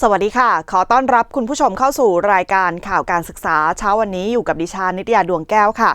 สวัสดีค่ะ ขอต้อนรับคุณผู้ชมเข้าสู่รายการข่าวการศึกษาเช้าวันนี้อยู่กับดิฉันนิตยาดวงแก้วค่ะ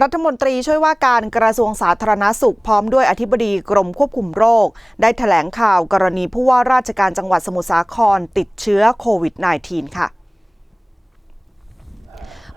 รัฐมนตรีช่วยว่าการกระทรวงสาธารณสุขพร้อมด้วยอธิบดีกรมควบคุมโรค ได้แถลงข่าวกรณีผู้ว่าราชการจังหวัดสมุทรสาครติดเชื้อโควิด -19 ค่ะ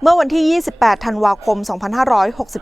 เมื่อวันที่ 28 ธันวาคม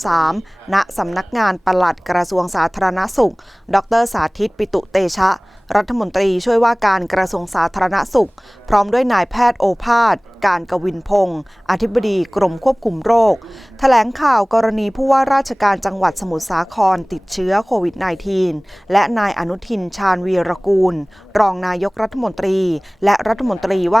2563 ณ สำนักงานปลัดกระทรวงสาธารณสุข ดรสาธิตปิตุเตชะ รัฐมนตรีช่วยว่าการกระทรวงสาธารณสุข พร้อมด้วยนายแพทย์โอภาส การกวินพงศ์อธิบดีกรมควบคุมโรคแถลงข่าวกรณีผู้ว่าราชการจังหวัดสมุทรสาครติดเชื้อโควิด -19 และนายอนุทินชาญวีรกูล รองนายกรัฐมนตรี และรัฐมนตรีว่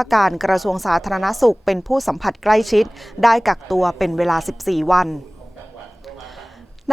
าการกระทรวงสาธารณสุขเป็นผู้สัมผัสใกล้ชิด ได้กักตัวเป็นเวลา 14 วัน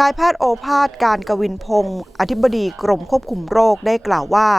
นายแพทย์โอภาสการกวินพงศ์อธิบดีกรมควบคุมโรคได้กล่าวว่า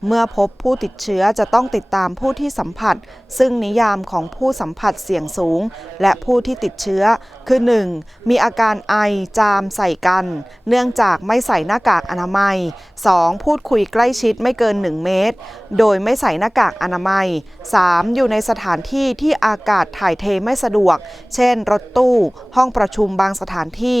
เมื่อพบผู้ติดเชื้อจะต้องติดตามผู้ที่สัมผัส ซึ่งนิยามของผู้สัมผัสเสี่ยงสูง และผู้ที่ติดเชื้อ คือ 1. มีอาการไอจามใส่กัน เนื่องจากไม่ใส่หน้ากากอนามัย 2. พูดคุยใกล้ชิดไม่เกิน 1 เมตร โดยไม่ใส่หน้ากากอนามัย 3. อยู่ในสถานที่ที่อากาศถ่ายเทไม่สะดวก เช่น รถตู้ ห้องประชุมบางสถานที่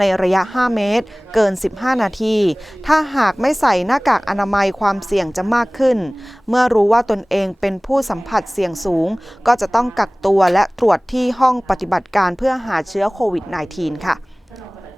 ในระยะ5 เมตร เกิน 15 นาที ถ้าหากไม่ใส่หน้ากากอนามัยความเสี่ยงจะมากขึ้น เมื่อรู้ว่าตนเองเป็นผู้สัมผัสเสี่ยงสูง ก็จะต้องกักตัวและตรวจที่ห้องปฏิบัติการเพื่อหาเชื้อโควิด -19 ค่ะนรองปลัด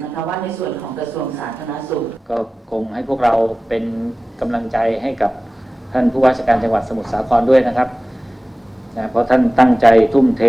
กระคะว่าในส่วนของกระทรวงสาธารณสุขก็คงให้พวกเราเป็นกำลังใจให้กับท่านผู้ว่าราชการจังหวัดสมุทรสาครด้วยนะครับนะเพราะท่านตั้งใจทุ่มเท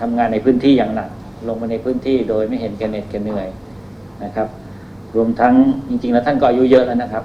ทำงานในพื้นที่อย่างหนัก ลงมาในพื้นที่โดยไม่เห็นแก่เหน็ดแก่เหนื่อยนะครับ รวมทั้งจริงๆ แล้วท่านก็อายุเยอะแล้วนะครับ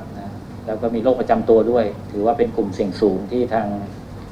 แล้วก็มีโรคประจำตัวด้วย ถือว่าเป็นกลุ่มเสี่ยงสูงที่ทาง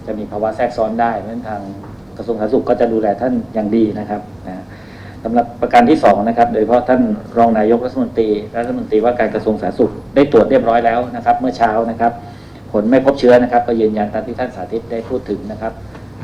จะมีภาวะแทรกซ้อนได้เพราะฉะนั้นทางกระทรวงสาธารณสุขก็จะดูแลท่านอย่างดีนะครับนะสำหรับประการที่2นะครับ โดยเฉพาะท่านรองนายกรัฐมนตรีรัฐมนตรีว่าการกระทรวงสาธารณสุขได้ตรวจเรียบร้อยแล้วนะครับ เมื่อเช้านะครับ ผลไม่พบเชื้อนะครับ ก็ยืนยันตามที่ท่านสาธิตได้พูดถึงนะครับ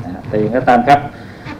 นะแต่อย่างไรก็ตามครับ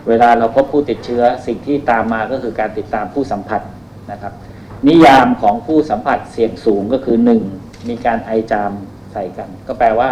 เวลาเราพบผู้ติดเชื้อสิ่งที่ตามมาก็คือการติดตามผู้สัมผัสนะครับ นิยามของผู้สัมผัสเสี่ยงสูงก็คือ 1. มีการไอจามใส่กัน ก็แปลว่า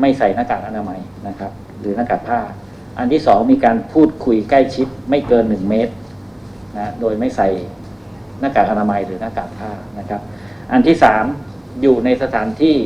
ไม่ใส่หน้ากากอนามัยนะครับ หรือหน้ากากผ้า อันที่สองมีการพูดคุยใกล้ชิดไม่เกิน 1 เมตรนะโดยไม่ใส่หน้ากากอนามัยหรือหน้ากากผ้านะครับ อันที่สามอยู่ในสถานที่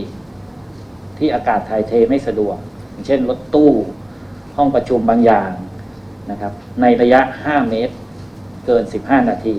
ที่อากาศถ่ายเทไม่สะดวก เช่นรถตู้ห้องประชุมบางอย่าง นะครับ ในระยะ 5 เมตร เกิน 15 นาที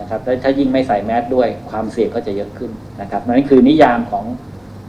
นะครับและถ้ายิ่งไม่ใส่แมสด้วยความเสี่ยงก็จะเยอะขึ้นนะครับนั่นคือนิยามของ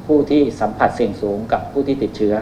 ผู้ที่สัมผัสเสี่ยงสูงกับผู้ที่ติดเชื้อ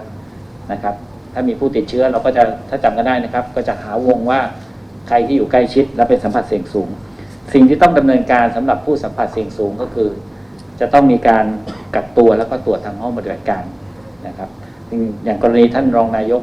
นะครับ ถ้ามีผู้ติดเชื้อเราก็จะถ้าจำกันได้นะครับ ก็จะหาวงว่าใครที่อยู่ใกล้ชิดและเป็นสัมผัสเสี่ยงสูง สิ่งที่ต้องดำเนินการสำหรับผู้สัมผัสเสี่ยงสูงก็คือ จะต้องมีการกักตัวแล้วก็ตรวจทางห้องปฏิบัติการนะครับอย่างกรณีท่านรองนายก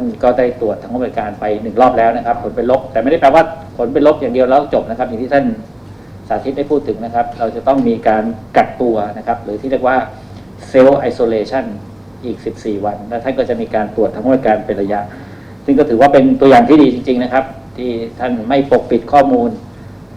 ท่านก็ได้ตรวจทางห้องปฏิบัติการไปหนึ่งรอบแล้วนะครับ ผลเป็นลบ แต่ไม่ได้แปลว่าผลเป็นลบอย่างเดียวแล้วจบนะครับ อย่างที่ท่านสาธิตได้พูดถึงนะครับ เราจะต้องมีการกักตัวนะครับ หรือที่เรียกว่าเซลล์ไอโซเลชันอีก 14 วัน แล้วท่านก็จะมีการตรวจทางห้องปฏิบัติการเป็นระยะ ซึ่งก็ถือว่าเป็นตัวอย่างที่ดีจริง ๆนะครับ ที่ท่านไม่ปกปิดข้อมูล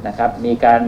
นะครับ มีการ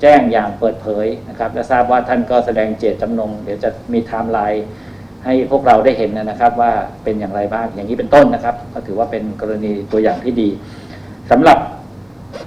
แจ้งอย่างเปิดเผยนะครับ และทราบว่าท่านก็แสดงเจตจำนง เดี๋ยวจะมีไทม์ไลน์ ให้พวกเราได้เห็นนะครับว่าเป็นอย่างไรบ้างอย่างนี้เป็นต้นนะครับ ก็ถือว่าเป็นกรณีตัวอย่างที่ดีสำหรับ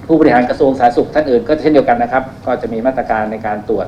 ผู้บริหารกระทรวงสาธารณสุขท่านอื่นก็เช่นเดียวกันนะครับ ก็จะมีมาตรการในการตรวจ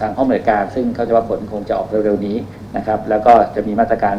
ทางห้องบริการ ซึ่งเขาจะว่าผลคงจะออกเร็วๆนี้นะครับ แล้วก็จะมีมาตรการ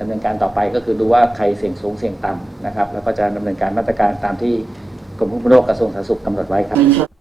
ดำเนินการต่อไปก็คือดูว่าใครเสี่ยงสูงเสี่ยงต่ำนะครับ แล้วก็จะดำเนินการมาตรการตามที่กรมควบคุมโรคกระทรวงสาธารณสุขกำหนดไว้ครับ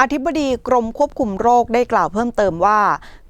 อธิบดีกรมควบคุมโรคได้กล่าวเพิ่มเติมว่า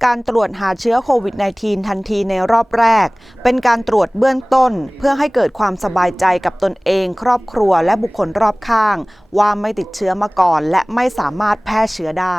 การตรวจหาเชื้อโควิด -19 ทันทีในรอบแรก เป็นการตรวจเบื้องต้น เพื่อให้เกิดความสบายใจกับตนเอง ครอบครัวและบุคคลรอบข้าง ว่าไม่ติดเชื้อมาก่อน และไม่สามารถแพร่เชื้อได้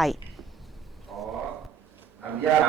ขออนุญาต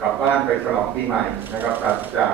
กลับบ้านไปฉลองปีใหม่นะครับปราศจาก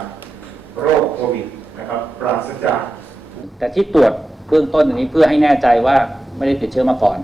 โรคโควิดนะครับปราศจากแต่ที่ตรวจเบื้องต้นอันนี้เพื่อให้แน่ใจว่าไม่ได้ติดเชื้อมาก่อน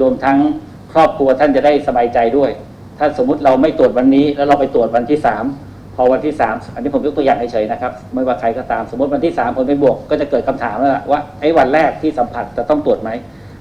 รวมทั้งครอบครัวท่านจะได้สบายใจด้วย ถ้าสมมุติเราไม่ตรวจวันนี้ แล้วเราไปตรวจวันที่สามพอวันที่สามอันนี้ผมยกตัวอย่างเฉยๆนะครับ ไม่ว่าใครก็ตามสมมติวันที่สามผลเป็นบวกก็จะเกิดคำถามแล้วว่าไอ้วันแรกที่สัมผัสจะต้องตรวจไหม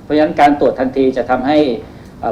เพราะฉะนั้นการตรวจทันทีจะทำให้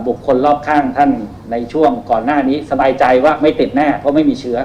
บุคคลรอบข้างท่านในช่วงก่อนหน้านี้สบายใจว่าไม่ติดแน่เพราะไม่มีเชื้อ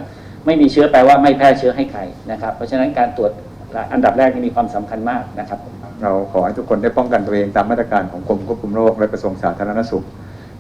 ไม่มีเชื้อแปลว่าไม่แพร่เชื้อให้ใครนะครับ เพราะฉะนั้นการตรวจอันดับแรกนี่มีความสำคัญมากนะครับ เราขอให้ทุกคนได้ป้องกันตัวเองตามมาตรการของกรมควบคุมโรคและกระทรวงสาธารณสุข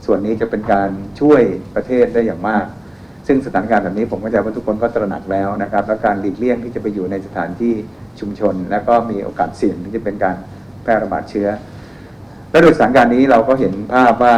ส่วนนี้จะเป็นการช่วยประเทศได้อย่างมาก ซึ่งสถานการณ์แบบนี้ผมก็จะว่าทุกคนก็ตระหนักแล้วนะครับ และการหลีกเลี่ยงที่จะไปอยู่ในสถานที่ชุมชน และก็มีโอกาสเสี่ยงที่จะเป็นการแพร่ระบาดเชื้อ และโดยสถานการณ์นี้เราก็เห็นภาพว่า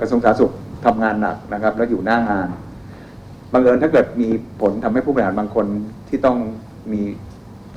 กระทรวงสาธารณสุขทำงานหนักนะครับแล้วอยู่หน้างานบังเอิญถ้าเกิดมีผลทำให้ผู้บริหารบางคนที่ต้องมี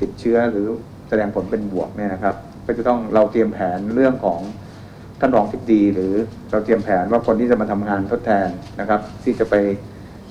ติดเชื้อหรือ แสดงผลเป็นบวกเนี่ยนะครับ ก็จะต้องเราเตรียมแผนเรื่องของท่านรองทิบดีหรือเราเตรียมแผนว่าคนที่จะมาทำงานทดแทนนะครับ ที่จะไป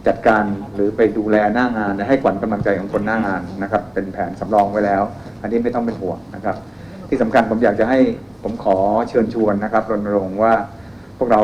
จัดการหรือไปดูแลหน้างานให้ขวัญกำลังใจของคนหน้างานนะครับ เป็นแผนสำรองไว้แล้ว อันนี้ไม่ต้องเป็นห่วงนะครับ ที่สำคัญผมอยากจะให้ผมขอเชิญชวนนะครับรณรงค์ว่าพวกเรา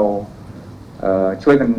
เช่วยกัน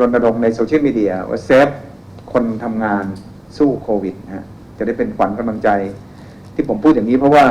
รณรงค์ในโซเชียลมีเดียว่าเซฟคนทำงานสู้โควิดนะฮะจะได้เป็นขวัญกำลังใจ ที่ผมพูดอย่างนี้เพราะว่า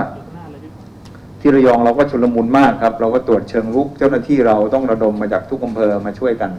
ที่ระยองเราก็ชุลมุนมากครับ เราก็ตรวจเชิงรุกเจ้าหน้าที่เราต้องระดมมาจากทุกอำเภอมาช่วยกัน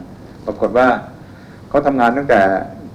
ปรากฏว่าเขาทำงานตั้งแต่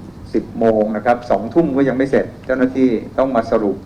10 โมงนะครับสองทุ่มก็ยังไม่เสร็จ เจ้าหน้าที่ต้องมาสรุป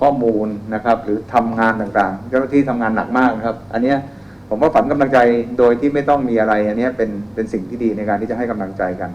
ข้อมูลนะครับ หรือทำงานต่างๆ เจ้าหน้าที่ทำงานหนักมากครับ อันนี้ผมว่าฝันกำลังใจโดยที่ไม่ต้องมีอะไร อันนี้เป็นเป็นสิ่งที่ดีในการที่จะให้กำลังใจกัน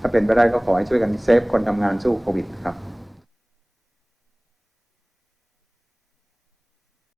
ถ้าเป็นไปได้ก็ขอให้ช่วยกันเซฟคนทำงานสู้โควิดครับ